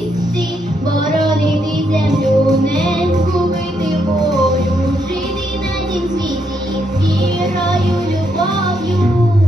Звідси боронити землю, не згубити волю, жити на цім світі вірою, любов'ю,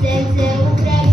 серце України.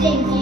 Thank you.